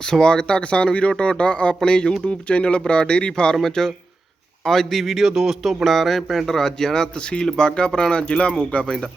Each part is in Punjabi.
ਸਵਾਗਤ ਹੈ ਕਿਸਾਨ ਵੀਰੋ, ਤੁਹਾਡਾ ਆਪਣੇ YouTube ਚੈਨਲ ਬਰਾ ਡੇਰੀ ਫਾਰਮ 'ਚ। ਅੱਜ ਦੀ ਵੀਡੀਓ ਦੋਸਤੋ ਬਣਾ ਰਹੇ ਪਿੰਡ ਰਾਜਿਆਣਾ ਤਹਿਸੀਲ ਬਾਗਾ ਪੁਰਾਣਾ, ਜ਼ਿਲ੍ਹਾ ਮੋਗਾ ਪੈਂਦਾ।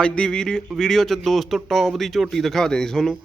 ਅੱਜ ਦੀ ਵੀਡੀਓ ਵੀਡੀਓ 'ਚ ਦੋਸਤੋ ਟੌਪ ਦੀ ਝੋਟੀ ਦਿਖਾ ਦੇਣੀ ਤੁਹਾਨੂੰ।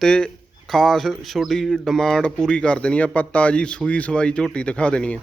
ਤੇ ਖਾਸ ਛੋਟੀ ਡਿਮਾਂਡ ਪੂਰੀ ਕਰ ਦੇਣੀ ਆ, ਆਪਾਂ ਤਾਜੀ ਸੂਈ ਸਵਾਈ ਝੋਟੀ ਦਿਖਾ ਦੇਣੀ ਆ।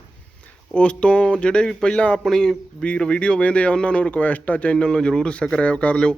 ਉਸ ਤੋਂ ਜਿਹੜੇ ਵੀ ਪਹਿਲਾਂ ਆਪਣੀ ਵੀਰ ਵੀਡੀਓ ਵੇਖਦੇ ਆ, ਉਹਨਾਂ ਨੂੰ ਰਿਕੁਐਸਟ ਆ, ਚੈਨਲ ਨੂੰ ਜਰੂਰ ਸਬਸਕ੍ਰਾਈਬ ਕਰ ਲਿਓ।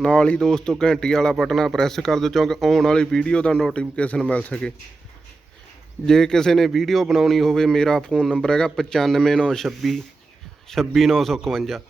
ਨਾਲ ਹੀ ਦੋਸਤੋ ਘੰਟੀ ਵਾਲਾ ਬਟਨਾ ਪ੍ਰੈਸ ਕਰ ਦਿਓ ਕਿਉਂਕਿ ਆਉਣ ਵਾਲੀ ਵੀਡੀਓ ਦਾ ਨੋਟੀਫਿਕੇਸ਼ਨ ਮਿਲ ਸਕੇ। ਜੇ ਕਿਸੇ ਨੇ ਵੀਡੀਓ ਬਣਾਉਣੀ ਹੋਵੇ ਮੇਰਾ ਫੋਨ ਨੰਬਰ ਹੈਗਾ 95926 26951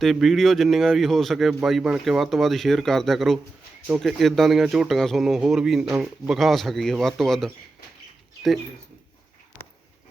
ਤੇ ਵੀਡੀਓ ਜਿੰਨੀਆਂ ਵੀ ਹੋ ਸਕੇ ਬਾਈ ਬਣ ਕੇ ਵੱਧ ਤੋਂ ਵੱਧ ਸ਼ੇਅਰ ਕਰ ਦਿਆ ਕਰੋ ਕਿਉਂਕਿ ਇਦਾਂ ਦੀਆਂ ਝੋਟੀਆਂ ਤੁਹਾਨੂੰ ਹੋਰ ਵੀ ਅਮ, ਵਿਖਾ ਸਕੀਏ ਵੱਧ ਤੋਂ ਵੱਧ। ਤੇ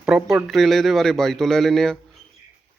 ਪ੍ਰੋਪਰ ਟ੍ਰੇਲ ਇਹਦੇ ਬਾਰੇ ਬਾਈ ਤੋਂ ਲੈ ਲੈਨੇ ਆ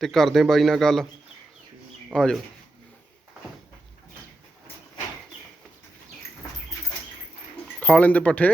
ਤੇ ਕਰਦੇ ਬਾਈ ਨਾਲ ਗੱਲ। ਆ ਖਾ ਲੈਂਦੇ ਪੱਠੇ।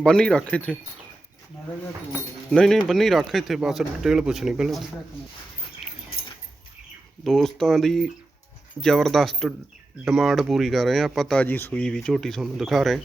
ਬੰਨੀ ਰੱਖ ਇੱਥੇ। ਨਹੀਂ ਨਹੀਂ ਬੰਨੀ ਰੱਖ ਇੱਥੇ ਬਸ ਡਿਟੇਲ ਪੁੱਛਣੀ ਪਹਿਲਾਂ। ਦੋਸਤਾਂ ਦੀ ਜ਼ਬਰਦਸਤ ਡਿਮਾਂਡ ਪੂਰੀ ਕਰ ਰਹੇ ਆ ਆਪਾਂ ਤਾਜੀ ਸੂਈ ਵੀ ਝੋਟੀ ਤੁਹਾਨੂੰ ਦਿਖਾ ਰਹੇ ਹਾਂ।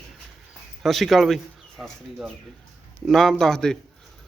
ਸਤਿ ਸ਼੍ਰੀ ਅਕਾਲ ਬਈ। ਸਤਿ ਸ੍ਰੀ ਅਕਾਲ ਜੀ। ਨਾਮ ਦੱਸ ਦੇ।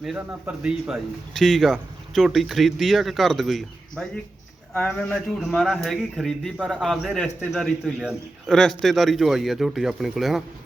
ਮੇਰਾ ਨਾਮ ਪ੍ਰਦੀਪ ਆ ਜੀ। ਠੀਕ ਆ ਝੋਟੀ ਖਰੀਦੀ ਆ ਕਿ ਘਰ ਦੀ ਕੋਈ? ਬਾਈ ਜੀ ਐਵੇਂ ਮੈਂ ਝੂਠ ਮਾਰਾਂ ਹੈਗੀ ਖਰੀਦੀ ਪਰ ਆਪਦੇ ਰਿਸ਼ਤੇਦਾਰੀ ਤੋਂ ਹੀ ਲਿਆਂਦੀ। ਰਿਸ਼ਤੇਦਾਰੀ ਚੋਂ ਆਈ ਆ ਝੋਟੀ ਆਪਣੇ ਕੋਲੇ ਹਾਂਜੀ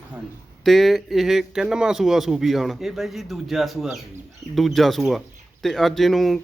ਤੇ ਇਹ ਕਿੰਨਵਾਂ ਸੂਆ ਸੂਬੀ ਆ ਹੁਣ? ਇਹ ਬਾਈ ਜੀ ਦੂਜਾ ਸੂਆ ਸੀ। ਦੂਜਾ ਸੂਆ। ਤੇ ਅੱਜ ਇਹਨੂੰ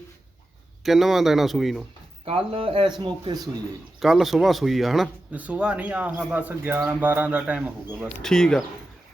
ਕਿੰਨਵਾਂ ਦੇਣਾ ਸੂਈ ਨੂੰ? ਕੱਲ ਇਸ ਮੌਕੇ ਸੂਈ ਹੈ ਜੀ। ਕੱਲ ਸਵੇਰ ਸੂਈ ਆ ਹਨਾ? ਸੂਆ ਨਹੀਂ ਆਹ ਬਸ 11 12 ਦਾ ਟਾਈਮ ਹੋਊਗਾ ਬਸ। ਠੀਕ ਆ।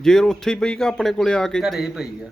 ਜੇ ਉੱਥੇ ਹੀ ਪਈ ਕਿ ਆਪਣੇ ਕੋਲੇ ਆ ਕੇ? ਘਰੇ ਪਈ ਆ।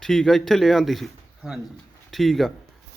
ਠੀਕ ਆ ਇੱਥੇ ਲੈ ਆਂਦੀ ਸੀ। ਹਾਂਜੀ। ਠੀਕ ਆ।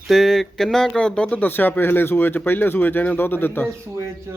ਤੇ ਕਿੰਨਾ ਕੁ ਦੁੱਧ ਦੱਸਿਆ ਪਿਛਲੇ ਸੂਏ ਚ? ਪਹਿਲੇ ਸੂਏ ਚ ਇਹਨੇ ਦੁੱਧ ਦਿੱਤਾ? ਪਹਿਲੇ ਸੂਏ ਚ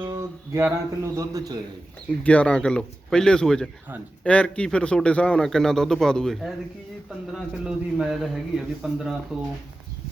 11 ਕਿਲੋ ਦੁੱਧ ਚੋਇਆ ਜੀ। 11 ਕਿਲੋ ਪਹਿਲੇ ਸੂਏ ਚ? ਹਾਂਜੀ। ਐਰ ਕੀ ਫਿਰ ਤੁਹਾਡੇ ਹਿਸਾਬ ਨਾਲ ਕਿੰਨਾ ਦੁੱਧ ਪਾ ਦੂਏ? ਐਤਕੀ ਜੀ 15 ਕਿਲੋ ਦੀ ਮੈਦ ਹੈਗੀ ਆ ਵੀ 15 ਤੋਂ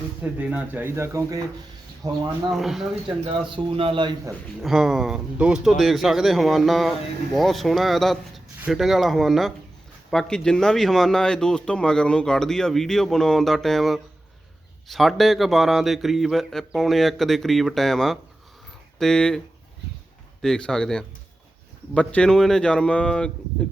ਇੱਥੇ ਦੇਣਾ ਚਾਹੀਦਾ ਕਿਉਂਕਿ ਹਵਾਨਾ ਹੋਣਾ ਵੀ ਚੰਗਾ ਸੂ ਨਾਲ ਆਈ ਫਿਰਦੀ ਆ। ਹਾਂ ਦੋਸਤੋ ਦੇਖ ਸਕਦੇ ਹਵਾਨਾ ਬਹੁਤ ਸੋਹਣਾ ਇਹਦਾ ਫਿਟਿੰਗ ਵਾਲਾ ਹਵਾਨਾ। ਬਾਕੀ ਜਿੰਨਾ ਵੀ ਹਵਾਨਾ ਇਹ ਦੋਸਤੋ ਮਗਰ ਨੂੰ ਕੱਢਦੀ ਆ ਵੀਡੀਓ ਬਣਾਉਣ ਦਾ ਟਾਈਮ ਸਾਢੇ ਕੁ 12 ਦੇ ਕਰੀਬ ਪੌਣੇ 1 ਦੇ ਕਰੀਬ ਟਾਈਮ ਆ। ਤੇ ਦੇਖ ਸਕਦੇ ਆ। ਬੱਚੇ ਨੂੰ ਇਹਨੇ ਜਨਮ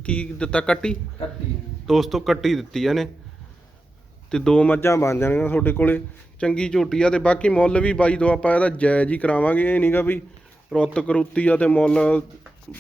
ਕੀ ਦਿੱਤਾ? ਕੱਟੀ? ਕੱਟੀ ਦੋਸਤੋ ਕੱਟੀ ਦਿੱਤੀ ਇਹਨੇ। ਤੇ ਦੋ ਮੱਝਾਂ ਬਣ ਜਾਣਗੀਆਂ ਤੁਹਾਡੇ ਕੋਲੇ। ਚੰਗੀ ਝੋਟੀ ਆ ਤੇ ਬਾਕੀ ਮੁੱਲ ਵੀ ਬਾਈ ਤੋਂ ਆਪਾਂ ਇਹਦਾ ਜਾਇਜ਼ ਹੀ ਕਰਾਵਾਂਗੇ। ਇਹ ਨਹੀਂਗਾ ਵੀ ਰੁੱਤ ਕਰੂਤੀ ਆ ਤੇ ਮੁੱਲ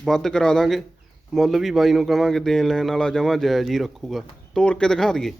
ਵੱਧ ਕਰਾ ਦਾਂਗੇ। ਮੁੱਲ ਵੀ ਬਾਈ ਨੂੰ ਕਵਾਂਗੇ ਦੇਣ ਲੈਣ ਵਾਲਾ ਜਮਾਂ ਜਾਇਜ਼ ਹੀ ਰੱਖੂਗਾ। ਤੋੜ ਕੇ ਦਿਖਾ ਦਈਏ।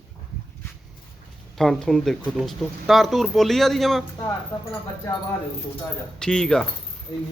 ਥਣ ਥੁਣ ਦੇਖੋ ਦੋਸਤੋ। ਧਾਰ ਧੂਰ ਪੋਲੀ ਆ ਦੀ ਜਮਾਂ? ਧਾਰ ਤਾਂ ਆਪਣਾ ਬੱਚਾ ਬਾਹ ਲਿਓ ਛੋਟਾ ਜਿਹਾ। ਠੀਕ ਆ।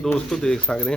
ਦੋਸਤੋ ਦੇਖ ਸਕਦੇ ਆ।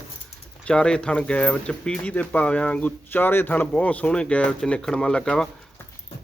ਚਾਰੇ ਥਣ ਗੈਬ ਚ ਪੀੜੀ ਦੇ ਪਾਵਿਆਂ ਵਾਂਗੂ ਚਾਰੇ ਥਣ ਬਹੁਤ ਸੋਹਣੇ ਗੈਬ ਚ ਨਿਖੜਮਾ ਲੱਗਾ ਵਾ।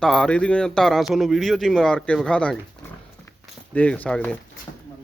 ਧਾਰ ਇਹਦੀਆਂ ਧਾਰਾਂ ਤੁਹਾਨੂੰ ਵੀਡੀਓ 'ਚ ਹੀ ਮਾਰ ਕੇ ਵਿਖਾ ਦਾਂਗੇ। ਦੇਖ ਸਕਦੇ ਆ।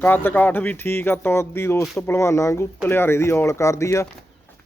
ਕੱਦ ਕਾਠ ਵੀ ਠੀਕ ਆ ਤੌਦ ਦੀ ਦੋਸਤੋ ਭਲਵਾਨਾਂ ਵਾਂਗੂ ਤਲਿਆਰੇ ਦੀ ਔਲ ਕਰਦੀ ਆ।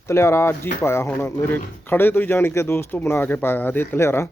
ਤਲਿਆਰਾ ਅੱਜ ਹੀ ਪਾਇਆ ਹੁਣ ਮੇਰੇ ਖੜੇ ਤੋਂ ਹੀ ਜਾਣੀ ਕਿ ਦੋਸਤੋ ਬਣਾ ਕੇ ਪਾਇਆ ਇਹਦੇ ਤਲਿਆਰਾ।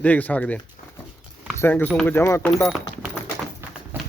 ਦੇਖ ਸਕਦੇ ਆ। ਸਿੰਗ ਸੁੰਗ ਜਮਾ ਕੁੰਡਾ।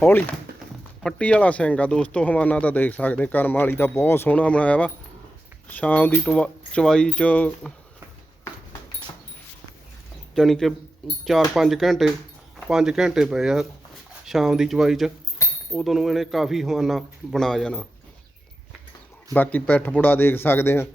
ਹੌਲੀ। ਫੱਟੀ ਵਾਲਾ ਸਿੰਘ ਆ ਦੋਸਤੋ, ਹਵਾਨਾ ਤਾਂ ਦੇਖ ਸਕਦੇ, ਕਰਮ ਵਾਲੀ ਦਾ ਬਹੁਤ ਸੋਹਣਾ ਬਣਾਇਆ ਵਾ। ਸ਼ਾਮ ਦੀ ਟਵਾ- ਚਵਾਈ ਚ ਜਾਣੀ ਕਿ 4-5 ਘੰਟੇ 5 ਘੰਟੇ ਪਏ ਆ ਸ਼ਾਮ ਦੀ ਚਵਾਈ ਚ। ਉਦੋਂ ਨੂੰ ਇਹਨੇ ਕਾਫੀ ਹਵਾਨਾ ਬਣਾ ਜਾਣਾ। ਬਾਕੀ ਪੈਠ ਪੁੜਾ ਦੇਖ ਸਕਦੇ ਆ।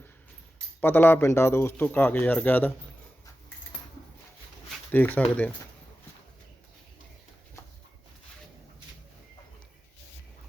ਪਤਲਾ ਪਿੰਡਾ ਦੋਸਤੋ, ਕਾਗਜ਼ ਵਰਗਾ ਇਹਦਾ। ਦੇਖ ਸਕਦੇ ਆ।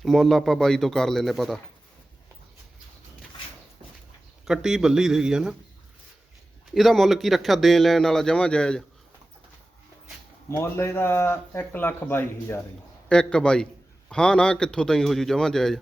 ਮੁੱਲ ਆਪਾਂ ਬਾਈ ਤੋਂ ਕਰ ਲੈਨੇ ਪਤਾ। ਕੱਟੀ ਬੱਲੀ ਦੇ ਗਈ ਨਾ ਇਹਦਾ ਮੁੱਲ ਕੀ ਰੱਖਿਆ ਦੇਣ ਲੈਣ ਵਾਲਾ ਜਮਾ ਜਾਇਜ਼? ਮੁੱਲ ਇਹਦਾ 1 ਲੱਖ 22 ਹਜ਼ਾਰ ਹੈ ਇੱਕ ਬਾਈ। ਹਾਂ ਨਾ ਕਿੱਥੋਂ ਤਾਈਂ ਹੋ ਜੂ ਜਮਾ ਜਾਇਜ਼?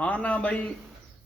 ਹਾਂ ਨਾ ਬਾਈ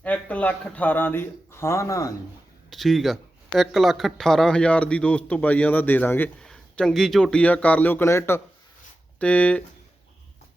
1 ਲੱਖ 18 ਦੀ ਹਾਂ ਨਾ ਜੀ। ਠੀਕ ਆ। 1 ਲੱਖ 18 ਹਜ਼ਾਰ ਦੀ ਦੋਸਤੋ ਬਾਈਆਂ ਦਾ ਦੇ ਦਾਂਗੇ। ਚੰਗੀ ਝੋਟੀ ਆ ਕਰ ਲਿਓ ਕਨੈਕਟ। ਤੇ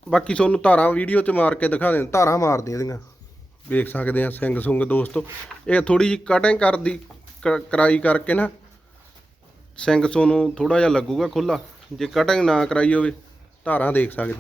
ਬਾਕੀ ਤੁਹਾਨੂੰ ਧਾਰਾਂ ਵੀਡੀਓ 'ਚ ਮਾਰ ਕੇ ਦਿਖਾ ਦੇ ਧਾਰਾਂ ਮਾਰਦੀਆਂ ਇਹਦੀਆਂ। ਵੇਖ ਸਕਦੇ ਆ ਸਿੰਘ ਸੁੰਗ ਦੋਸਤੋ। ਇਹ ਥੋੜੀ ਜਿਹੀ ਕਟਿੰਗ ਕਰਦੀ ਕਰਾਈ ਕਰਕੇ ਨਾ ਸਿੰਘ ਸੋ ਨੂੰ ਥੋੜਾ ਜਿਹਾ ਲੱਗੂਗਾ ਖੁੱਲਾ ਜੇ ਕਟਿੰਗ ਨਾ ਕਰਾਈ ਹੋਵੇ ਧਾਰਾਂ ਦੇਖ ਸਕਦੇ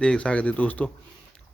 ਦੇਖ ਸਕਦੇ ਦੋਸਤੋ।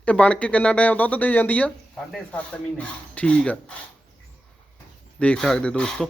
ਇਹ ਬਣ ਕੇ ਕਿੰਨਾ ਟਾਈਮ ਦੁੱਧ ਦੇ ਜਾਂਦੀ ਆ? 7.5 ਮਹੀਨੇ। ਠੀਕ ਆ। ਦੇਖ ਸਕਦੇ ਦੋਸਤੋ।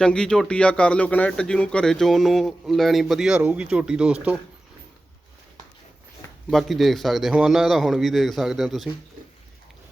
ਚੰਗੀ ਝੋਟੀ ਆ, ਕਰ ਲਿਓ ਕਨੈਕਟ, ਜਿਹਨੂੰ ਘਰੇ ਚੋਣ ਨੂੰ ਲੈਣੀ ਵਧੀਆ ਰਹੂਗੀ ਝੋਟੀ ਦੋਸਤੋ। ਬਾਕੀ ਦੇਖ ਸਕਦੇ ਹੋ, ਹਵਾਨਾ ਇਹਦਾ ਹੁਣ ਵੀ ਦੇਖ ਸਕਦੇ ਹੋ ਤੁਸੀਂ।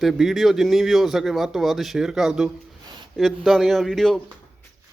ਤੇ ਵੀਡੀਓ ਜਿੰਨੀ ਵੀ ਹੋ ਸਕੇ ਵੱਧ ਤੋਂ ਵੱਧ ਸ਼ੇਅਰ ਕਰ ਦਿਓ। ਇਦਾਂ ਦੀਆਂ ਵੀਡੀਓ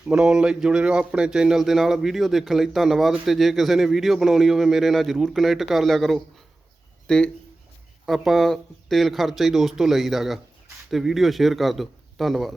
ਬਣਾਉਣ ਲਈ ਜੁੜੇ ਰਹੋ ਆਪਣੇ ਚੈਨਲ ਦੇ ਨਾਲ। ਵੀਡੀਓ ਦੇਖਣ ਲਈ ਧੰਨਵਾਦ ਤੇ ਜੇ ਕਿਸੇ ਨੇ ਵੀਡੀਓ ਬਣਾਉਣੀ ਹੋਵੇ, ਮੇਰੇ ਨਾਲ ਜਰੂਰ ਕਨੈਕਟ ਕਰ ਲਿਆ ਕਰੋ। ਤੇ ਆਪਾਂ ਤੇਲ ਖਰਚਾ ਹੀ ਦੋਸਤੋ ਲਈਦਾਗਾ। ਤੇ ਵੀਡੀਓ ਸ਼ੇਅਰ ਕਰ ਦਿਓ। ਧੰਨਵਾਦ।